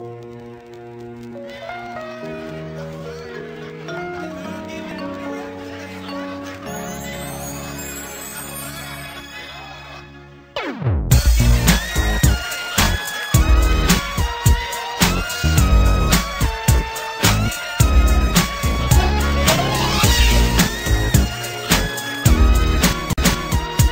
you.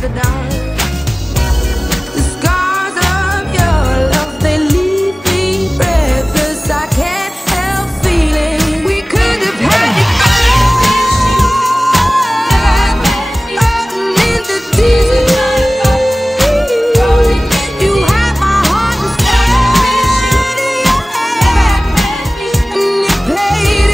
the dawn.